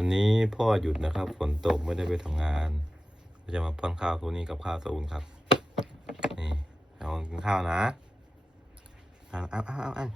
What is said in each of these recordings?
วันนี้พ่อหยุดนะครับ ฝนตกไม่ได้ไปทำงานก็จะมาป้อนข้าวตัวนี้กับข้าวสอุ่นครับ นี่เอากินข้าวนะอ้ามอ้ามอ้ามอ้าม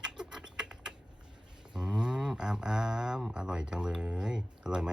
อืมอ้ามอ้ามอร่อยจังเลย อร่อยไหม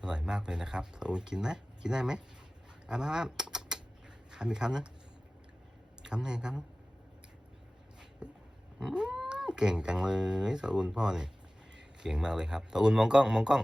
อร่อยมากเลยนะครับสอุ่นกินนะ กินได้ไหมอ้ามอ้ามอ้ามคำอีกคำนึงคำหนึ่งคำนึงอืมเก่งจังเลยสอุ่นพ่อเนี่ย เก่งมากเลยครับตาอุ่นมองกล้องมองกล้อง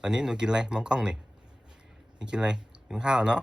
วันนี้หนูกินอะไรมองกล้องนี่หนูกินอะไรกินข้าวเนาะ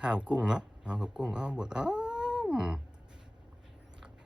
ข้าวกุ้งเนาะเอากับกุ้งเอาบดอ้าว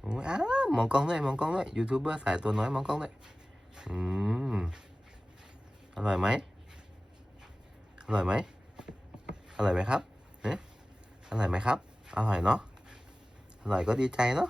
อ้ยอ้าวมองกล้องด้วยมองกล้องด้วยยูทูบเบอร์สายตัวน้อยมองกล้องด้วยอืมอร่อยไหมอร่อยไหมอร่อยไหมครับเนี่ยอร่อยไหมครับอร่อยเนาะอร่อยก็ดีใจเนาะ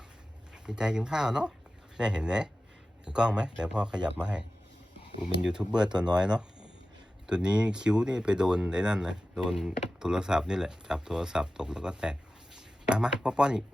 ดีใจกินข้าวเนาะเนี่ยเห็นไหม กล้องไหมเดี๋ยวพ่อขยับมาให้ดูเป็นยูทูบเบอร์ตัวน้อยเนาะตัวนี้คิ้วนี่ไปโดนไอ้นั่นนะโดนโทรศัพท์นี่แหละ จับโทรศัพท์ตกแล้วก็แตกมามาพ่อป้อนอีก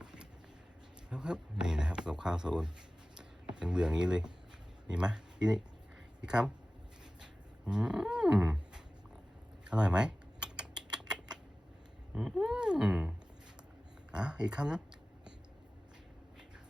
ครับนี่นะครับกับข้าวโซนเหลืองๆนี้เลยนี่มากินอีกอีกคำอืมอร่อยไหมอืมอะอีกคำนึง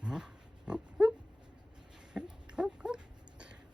อืม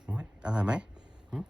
โอ้ยอ ร่อยไหมหืม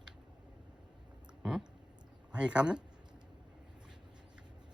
หืมให้อีกคำนึง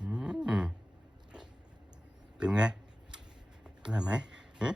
อืมเป็นไงอร่อยไหมหืม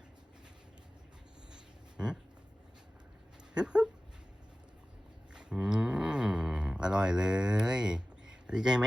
หืมฮึบฮึบอืมอร่อยเลย ดีใจไหม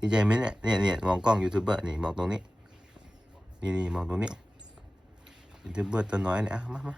ดีใจไหมเนี่ยเนี่ยเนี่ยมองกล้องยูทูบเบอร์นี่มองตรงนี้ นี่นี่มองตรงนี้ยูทูบเบอร์ตัวน้อยเนี่ยมามา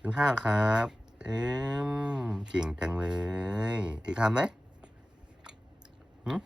กินข้าวครับ เอ็มเก่งจังเลย อีกคำไหมหืม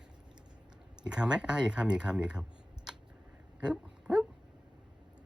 อีกคำไหมอะอีกคำอีกคำอีกคำฮึบฮึบ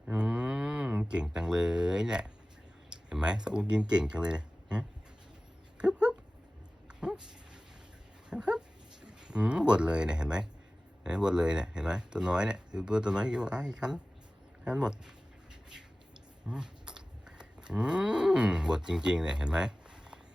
อืมเก่งจังเลยเนี่ยเห็นไหมสอูกินเก่งจังเลยนะฮึบฮึบฮึบฮึบฮึบอืมบดเลยเนี่ยเห็นไหมเห็นไหมบดเลยเนี่ยเห็นไหมตัวน้อยเนี่ยตัวตัวน้อยอยู่อะอีกคำคำหมดอืม อืมบดจริงๆเนี่ยเห็นไหม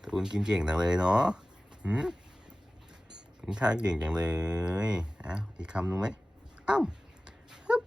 ตะอุนกินเก่งจังเลยเนาะอืมกินข้าวเก่งจังเลยอ้าวอีกคำหนึงไหมอ้าวฮึบ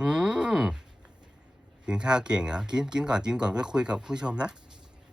อืมกินข้าวเก่งเหรอะกินกินก่อนกินก่อนก็คุยกับผู้ชมนะ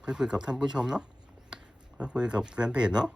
ค่อยคุยกับท่านผู้ชมเนาะค่อยคุยกับแฟนเพจเนาะ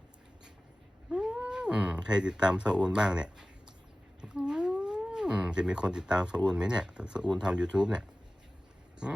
อืมใครติดตามซาอูนบ้างเนี่ยอืมจะมีคนติดตามซาอูนไหมเนี่ยซาอูนทำ YouTube เนี่ยอู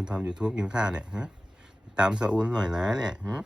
นทำยูทูบกินข้าวเนี่ยฮะตามสะอูนหน่อยนะเนี่ยฮะ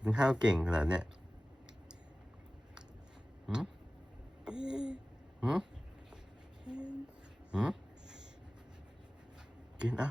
กินข้าวเก่งขนาดเนี้ยหืมหืมหืมกินอะ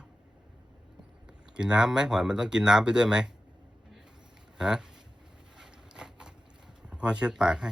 กินน้ำไหมหอยมันต้องกินน้ำไปด้วยไหมฮะพ่อเช็ดปากให้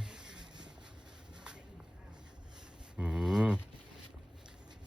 อืม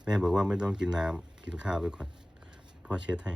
แม่บอกว่าไม่ต้องกินน้ำกินข้าวไปก่อนพ่อเช็ดให้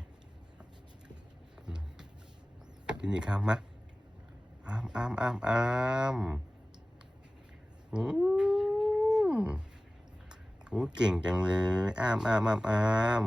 กินอีกครั้งมะอ้ามอ้ามอ้ามอ้ามอืมโอ้เก่งจังเลยอ้ามอ้ามอ้ามอ้าม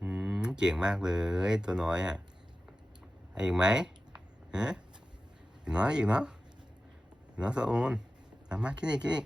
อืมเก่งมากเลยตัวน้อยอะอีกไหมฮะอีกน้อยอีกเนาะอีกเนาะสะอูนเอามากินอีกกินอีก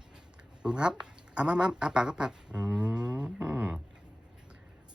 ดูครับ อามามาอาปากก็ปากอืม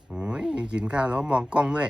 โอ้ยกินข้าวแล้วมองกล้องด้วย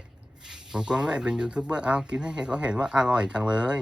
มองกล้องด้วยเป็นยูทูบเบอร์เอากินให้เขาเห็นว่าอร่อยจังเลย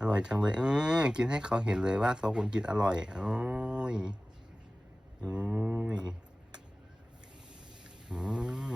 อร่อยจังเลยเออกินให้เขาเห็นเลยว่าสองคนกินอร่อยโอ้ยโอ้ยอื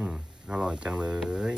มอร่อยจังเลย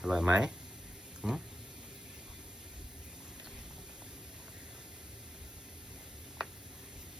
อร่อยไหมหืม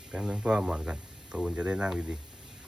แป๊บนึงพ่อหมอนกัน ตูนจะได้นั่งดี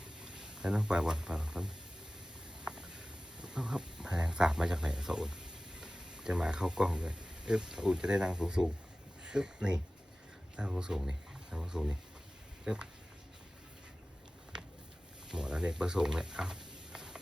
ๆแล้วนั่งไปบอลไปบอลครับแมงสาบมาจากไหนโซนจะมาเข้ากล้องเลยอึ๊บตูนจะได้นั่งสูงๆอึ๊บนี่นั่งสูงๆนี่นั่งสูงๆนี่อึ๊บหมดแล้วเด็กประสงค์เลยเอา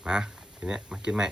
มาทีเนี้ยมากินใหม่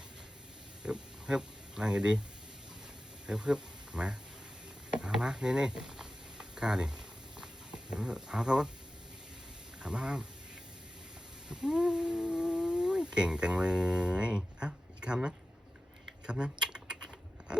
อึ๊บฮึบนั่งดีๆฮึบฮึบมาเอามานี่นี่กล้านี่เอาเท่า ถามว่าเก่งจังเลยเอ้าคำนึงคำนึงเอา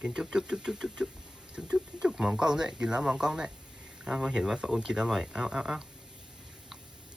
กินจุ๊บจุ๊บจุ๊บจุ๊บจุ๊บจุ๊บจุ๊บจุ๊บจุ๊บมองกล้องด้วยกินแล้วมองกล้องด้วยเอาเขาเห็นว่าสะอุนกินอร่อยเอาเอาเอา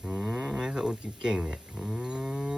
อืมให้สอุนกินเก่งเนี่ยอื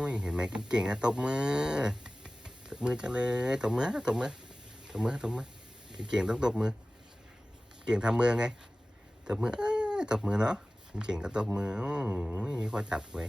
มเห็นไหมกินเก่งนะตบมือตบมือจังเลยตบมือตบมือตบมือตบมือกินเก่งต้องตบมือ เก่งทำมือไงตบมือตบมือเนาะ เก่งก็ตบมือโอ้ยพอจับไว้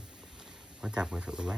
พอจับมือสะอุนไว้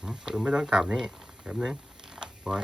อืมไม่ต้องจับนี่แป๊บนึงปล่อย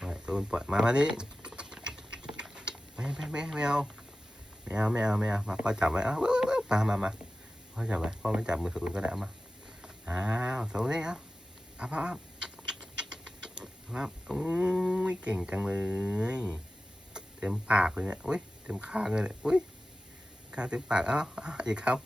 ปล่อยตัวปล่อยมามานี่ไม่ไม่ไม่ไม่เอาไม่เอาไม่เอาไม่เอามาพอจับไว้เอาเว้ยเว้ยมามามาพ่อจับไว้พ่อไม่จับมือสุนก็ได้มาอ้าวสูนี่เอาเอาเอาเอาเอาโอ้ยเก่งจังเลย เต็มปากเลยเนี่ยอุ้ยเต็มข้างเลยเนี่ยอุ้ย ข้างเต็มปากอ้าเอาอีกครับ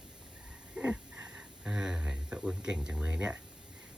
เอ้ยสอุ่นเก่งจังเลยเนี่ย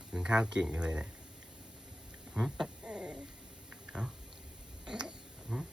กินข้าวเก่งจังเลยเนี่ยหืมเอาหืม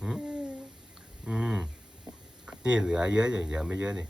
หืมอืมนี่เหลือเยอะอย่างเดียวไม่เยอะนี่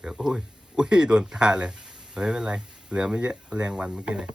เดี๋ยวอุ้ยอุ้ยโดนตาเลยไม่เป็นไร เหลือไม่เยอะแรงวันเมื่อกี้เลย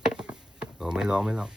โอ้ไม่ร้องไม่ร้อง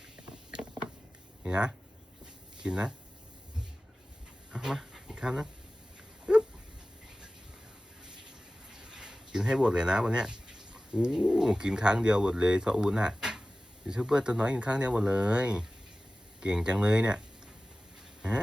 นี่นะกินนะเอามาอีกคำนะอึ๊บ กินให้หมดเลยนะวันเนี้ยอู้กินครั้งเดียวหมดเลยซออูนอะยูทูบเบอร์ตัวน้อยกินครั้งเดียวหมดเลย เก่งจังเลยเนี่ยฮะ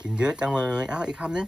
กินเยอะจังเลยอ้าวอีกคำนึง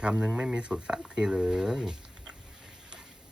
คำนึงไม่มีสุดสักทีเลย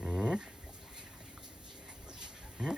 เอ๊ะเอ๊ะ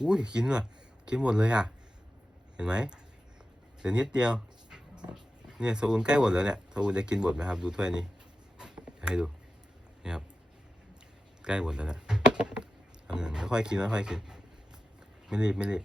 อุ้ยกินว่ะกินหมดเลยอะ เห็นไหมเหลือนิดเดียว เนี่ยซอูนใกล้หมดแล้วเนี่ยซอูนจะกินหมดไหมครับ ดูถ้วยนี้ให้ดูนี่ครับใกล้หมดแล้วนะทำหนึ่งค่อยๆกินค่อยๆกิน ไม่รีบไม่รีบ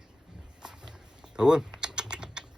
ตูน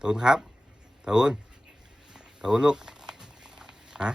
ตูนครับตูนตูนลูกฮะ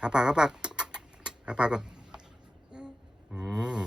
ข้าปากข้าปากข้าปากก่อนอืม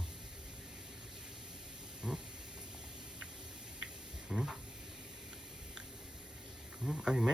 อืมอืมอืมเอาอีกไหม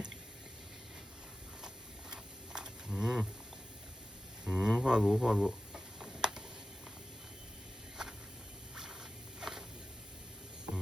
อืมอืมพ่อรู้พ่อรู้อื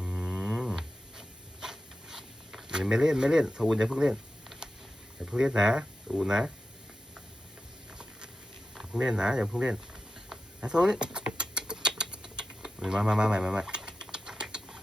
มอย่าไม่เล่นไม่เล่นสูนอย่าเพิ่งเล่นอย่าเพิ่งเล่นนะสูนนะอย่าเพิ่งเล่นนะอย่าเพิ่งเล่นนะโซนี่มามามาใหม่มาใหม่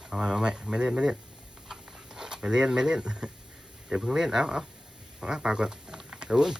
มาใหม่มาใหม่ไม่เล่นไม่เล่นไม่เล่นไม่เล่นอย่าเพิ่งเล่นเอาเอาเอาอ้าปากก่อนสูน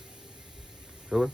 สูน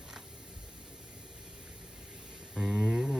อื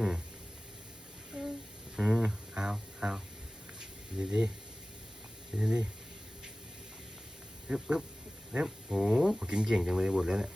มอืมเอาเอาดีดีดีดีปึ๊บปึ๊บเร็วโอ้โหกินเก่งจังเลยหมดแล้วเนี่ย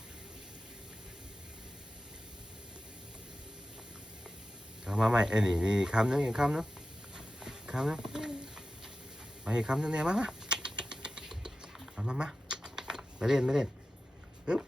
เอามาใหม่เอ้ยนี่นี่คำนึงอีกคำนึงคำนึงมาอีกคำนึงเนี่ยมามามามามาไม่เล่นไม่เล่นปึ๊บ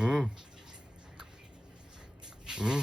อืม อืม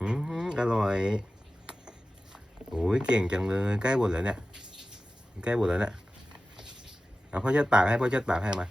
อืม อร่อยโอ้ยเก่งจังเลย ใกล้หมดแล้วเนี่ย ใกล้หมดแล้วเนี่ยเอาพ่อเช็ดปากให้พ่อเช็ดปากให้มา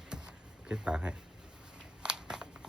เช็ดปากให้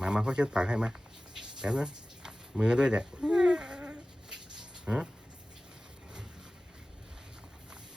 มามาพ่อเช็ดปากให้มาแป๊บนึงมือด้วยเนี่ยฮะ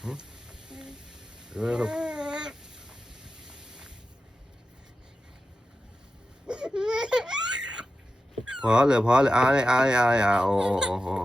ฮะเออ พอเลยพอเลยเอาเลยเอาเลยเอาเลยเอาโอ้โอ้โอ้โอ้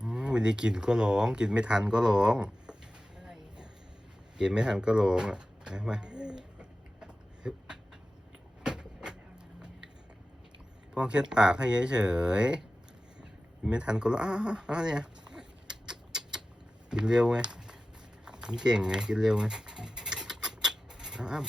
อืมวันนี้กินก็ร้อง กินไม่ทันก็ร้อง กินไม่ทันก็ร้องอะมาพ่อแค่ปากให้เฉยๆกินไม่ทันก็ร้องอ้าวเนี่ย กินเร็วไงกินเก่งไง กินเร็วไงอ้าว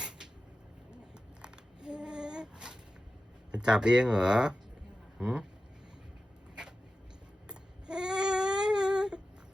จับเองเหรอหืม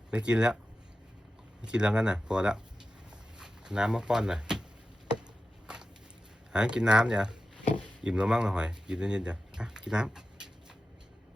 ไม่กินแล้วไม่กินแล้วกันน่ะพอแล้ว น้ำมาป้อนหน่อยหากินน้ำเนี่ยอิ่มแล้วมั้งหน่อยกินนิดเดียวอะกินน้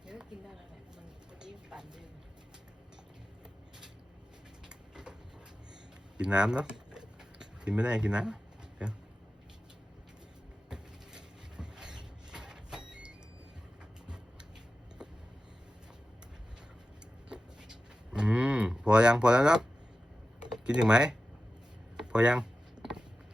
เดี๋ยวก็กินได้แล้วแหละมันเมื่อกี้ปั่นเองกินน้ำเนาะกินไม่ได้กินน้ำเดี๋ยวอืม พอยังพอแล้วเนาะกินอีกไหม พอยัง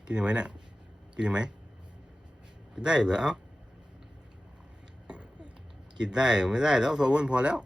กินอีกไหมเนี่ย กินอีกไหม กินได้เหรอเอ้า กินได้ไม่ได้แล้วโซวนพอแล้ว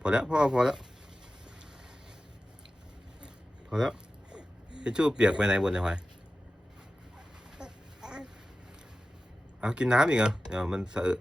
พอแล้วพ่อพอแล้ว พอแล้วทิชชู่เปียกไปไหนบนเนี่ยพายเอากินน้ำอีกเหรอเดี๋ยวมันสะอึก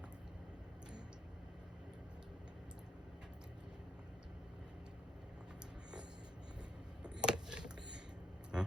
เอา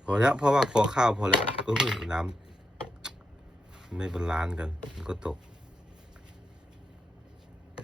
พ อแล้วเพราะว่าพอข้าวพอแล้วก็เพิ่งน้ำไม่บาลานซ์กันมันก็ตก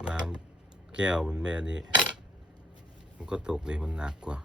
น้ำแก้วมันไม่อันนี้ มันก็ตกเลยมันหนักกว่า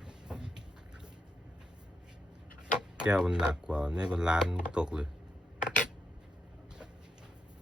แก้วมันหนักกว่าไม่บาลานซ์มันตกเลย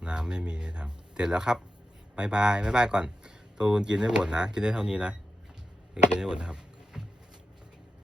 น้ำไม่มีในถังเสร็จแล้วครับบายบายบายบายก่อนตูนกินได้หมดนะ กินได้เท่านี้นะกินได้หมดนะครับ